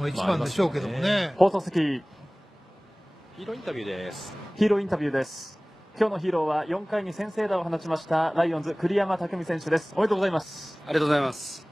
のが一番でしょうけどもね。放送席ヒーローインタビューです。ヒーローインタビューです今日のヒーローは4回に先制打を放ちましたライオンズ栗山巧選手ですおめでとうございますありがとうございます。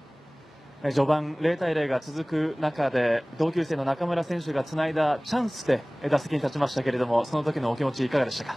え序盤0対0が続く中で同級生の中村選手がつないだチャンスでえ打席に立ちましたけれどもその時のお気持ちいかがでしたか？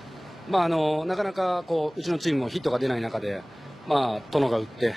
まああのなかなかこううちのチームもヒットが出ない中で、まあ殿が打って、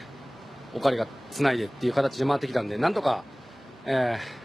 おかりがつないでっていう形で回ってきたんで、なんとか、えー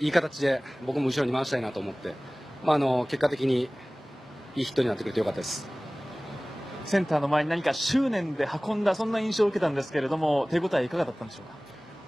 いい形で僕も後ろに回したいなと思って、まああの結果的にいいヒットになってくれてよかったです。センターの前に何か執念で運んだそんな印象を受けたんですけれども手応えいかがだったんでしょうか？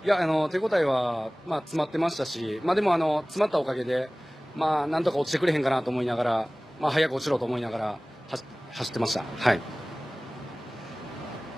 いやあの手応えはまあ詰まってましたし、まあでもあの詰まったおかげで、まあなんとか落ちてくれへんかなと思いながら、まあ早く落ちろと思いながら走走ってました。はい。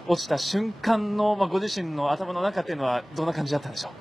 落ちた瞬間の、まあ、ご自身の頭の中っていうのはどんな感じだったんでしょう？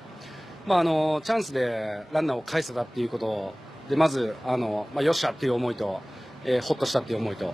まあ、あのチャンスでランナーを返せたっていうことでまずあの、まあ、よっしゃっていう思いと、えーほっとしたっていう思いと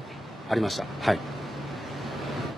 ありました。はい。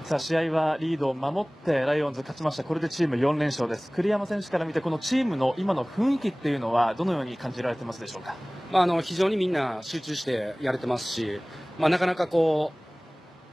さあ試合はリードを守ってライオンズ勝ちました。これでチーム4連勝です。栗山選手から見てこのチームの今の雰囲気っていうのはどのように感じられてますでしょうか？まあ、あの非常にみんな集中してやれてますし、まあ、なかなかこ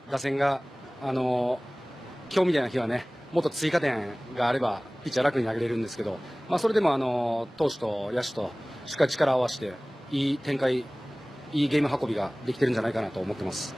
う打線があの今日みたいな日はねもっと追加点があればピッチャー楽に投げれるんですけど、まあ、それでもあの投手と野手としっかり力を合わせていい展開いいゲーム運びができてるんじゃないかなと思ってます。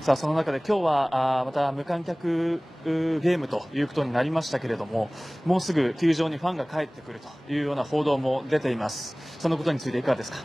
さあその中で今日はあーまた無観客ゲームということになりましたけれどももうすぐ球場にファンが帰ってくるというような報道も出ていますそのことについていかがですか？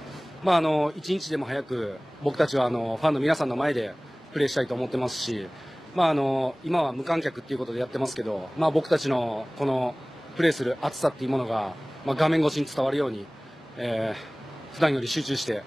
まあ、あの一日でも早く僕たちはあのファンの皆さんの前でプレーしたいと思ってますし、まあ、あの今は無観客っていうことでやってますけど、まあ、僕たちのこのプレーする熱さっていうものが、まあ、画面越しに伝わるように、えー、普段より集中して、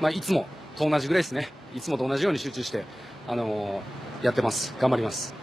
まあ、いつもと同じぐらいですね。いつもと同じように集中して、あのやってます。頑張ります。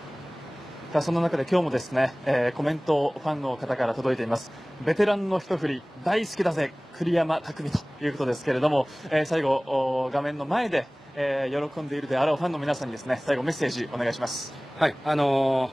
さあその中で今日もですね、えーコメントファンの方から届いています。ベテランの一振り大好きだぜ栗山匠ということですけれども、えー最後お画面の前で、えー喜んでいるであろうファンの皆さんにですね最後メッセージお願いしますはい、あの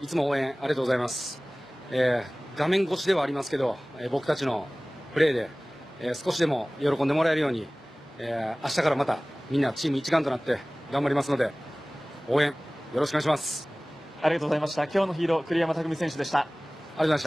ーいつも応援ありがとうございます。えー画面越しではありますけど、えー僕たちのプレーで、えー少しでも喜んでもらえるように、えー明日からまたみんなチーム一丸となって頑張りますので、応援よろしくお願いします。ありがとうございました今日のヒーロー栗山匠選手でしたありがとうございまし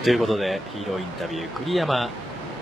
た。ということで、ヒーローインタビュー、栗山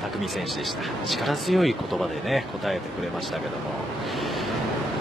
匠選手でした。力強い言葉でね、答えてくれましたけども、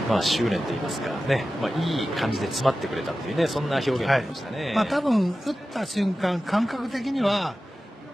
まあ、執念と言いますかね、まあ、いい感じで詰まってくれたっていうね、そんな表現になりましたね。まあ多分打った瞬間感覚的には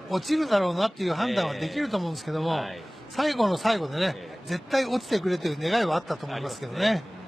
落ちるだろうなっていう判断はできると思うんですけども、はい最後の最後でね、え絶対落ちてくれという願いはあったと思いますけどね。うん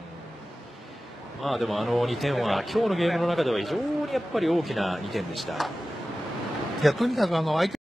まあでもあの2点は今日のゲームの中では非常にやっぱり大きな2点でした。いやとにかくあの相手